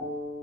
you